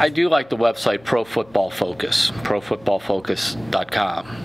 I do like the website Pro Football Focus, profootballfocus.com.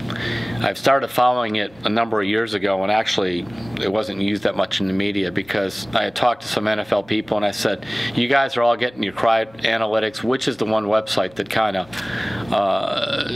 I've started following it a number of years ago, and actually, it wasn't used that much in the media because I had talked to some NFL people, and I said, "You guys are all getting your crowd analytics. Which is the one website that kind of uh,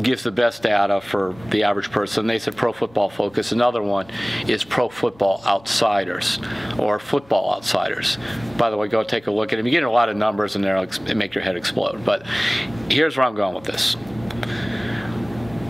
gives the best data for the average person. They said Pro Football Focus. Another one is Pro Football Outsiders or Football Outsiders. By the way, go take a look at them. You get a lot of numbers in there, it'll make your head explode. But here's where I'm going with this.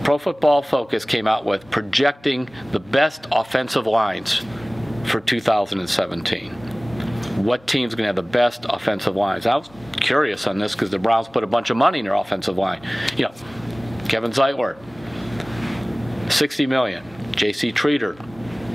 Pro Football Focus came out with projecting the best offensive lines for 2017. What team's going to have the best offensive lines? I was curious on this because the Browns put a bunch of money in their offensive line. You know, Kevin Zeitler, 60 million. J.C. Tretter,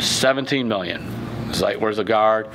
17 million. Zeitler's a guard.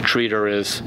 Tretter is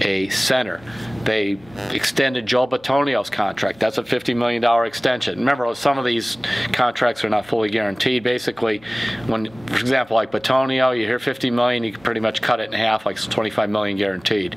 a center. They extended Joel Bitonio's contract. That's a $50 million extension. Remember, some of these contracts are not fully guaranteed. Basically, when, for example, like Bitonio, you hear 50 million, you can pretty much cut it in half, like 25 million guaranteed.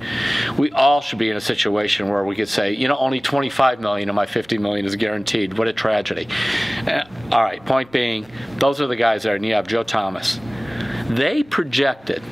We all should be in a situation where we could say, you know, only 25 million of my 50 million is guaranteed. What a tragedy. Uh, all right, point being, those are the guys there, and you have Joe Thomas. They projected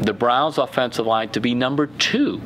the Browns' offensive line to be number two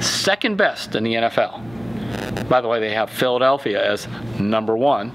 second best in the NFL. By the way, they have Philadelphia as number one,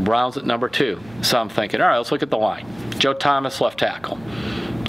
Browns at number two. So I'm thinking, all right, let's look at the line. Joe Thomas, left tackle.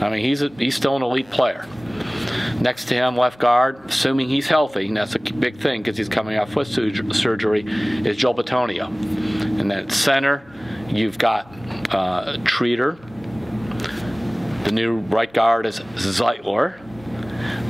I mean, he's a, he's still an elite player. Next to him, left guard, assuming he's healthy, and that's a big thing because he's coming off foot surgery, is Joel Bitonio. And then center, you've got uh, Tretter. The new right guard is Zeitler.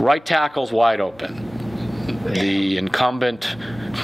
Right tackle's wide open. The incumbent,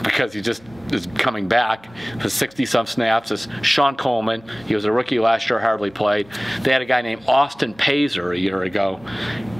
because he just is coming back for 60 some snaps is Shon Coleman. He was a rookie last year, hardly played. They had a guy named Austin Pasztor a year ago.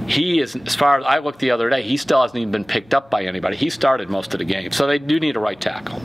He is, as far as I looked the other day, he still hasn't even been picked up by anybody. He started most of the game. So they do need a right tackle.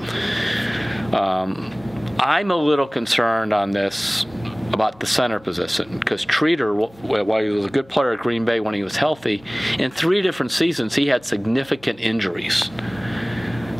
Um, I'm a little concerned on this about the center position because Tretter, while he was a good player at Green Bay when he was healthy, in three different seasons he had significant injuries.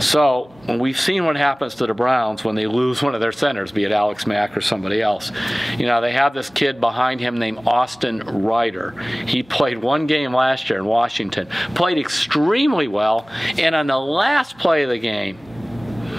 So when we've seen what happens to the Browns when they lose one of their centers, be it Alex Mack or somebody else. You know, they have this kid behind him named Austin Reiter. He played one game last year in Washington, played extremely well, and on the last play of the game,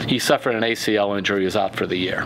he suffered an ACL injury. He was out for the year.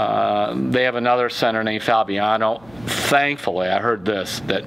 Uh, they have another center named Fabiano. Thankfully, I heard this that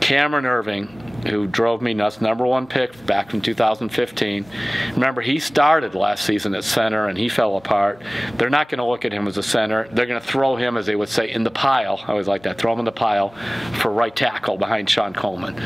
Cameron Erving, who drove me nuts, number one pick back in 2015. Remember, he started last season at center and he fell apart. They're not going to look at him as a center. They're going to throw him, as they would say, in the pile. I always like that. Throw him in the pile for right tackle behind Shon Coleman.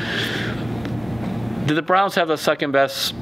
Do the Browns have the second best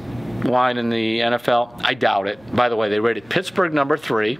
line in the NFL? I doubt it. By the way, they rated Pittsburgh number three.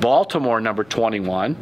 Baltimore number 21,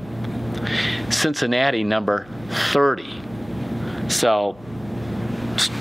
Cincinnati number 30. So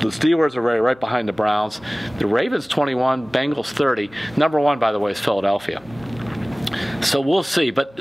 the Steelers are right, right behind the Browns. The Ravens 21, Bengals 30. Number one, by the way, is Philadelphia. So we'll see. But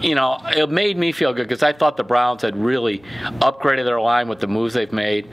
you know, it made me feel good because I thought the Browns had really upgraded their line with the moves they've made.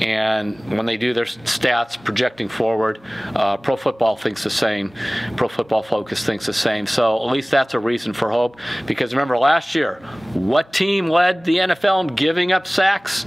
And when they do their stats projecting forward, uh, Pro Football thinks the same. Pro Football Focus thinks the same. So at least that's a reason for hope. Because remember last year, what team led the NFL in giving up sacks?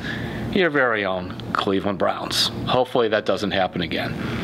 Your very own Cleveland Browns. Hopefully that doesn't happen again.